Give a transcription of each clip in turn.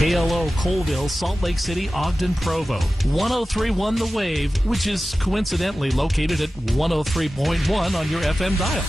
KLO Coalville, Salt Lake City, Ogden, Provo. 1031 The Wave, which is coincidentally located at 103.1 on your FM dial.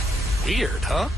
Weird, huh?